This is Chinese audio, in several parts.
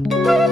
Música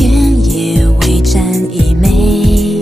片叶未沾一枚，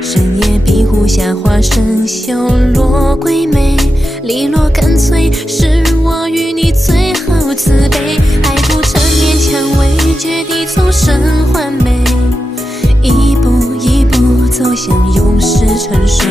深夜碧湖下花生绣落桂眉，利落干脆是我与你最后慈悲。爱不成勉强为决地从生换美，一步一步走向永世沉睡。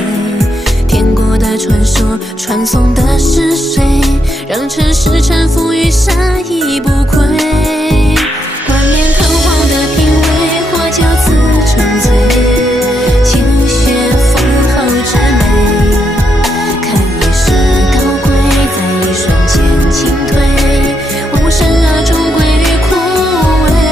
天国的传说，传颂的是谁？让尘世臣服于杀意不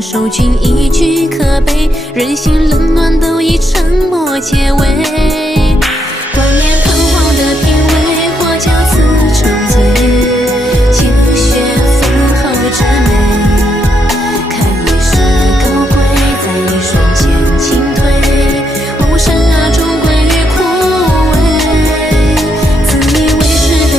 守。君一句可悲，人心冷暖都以沉默结尾。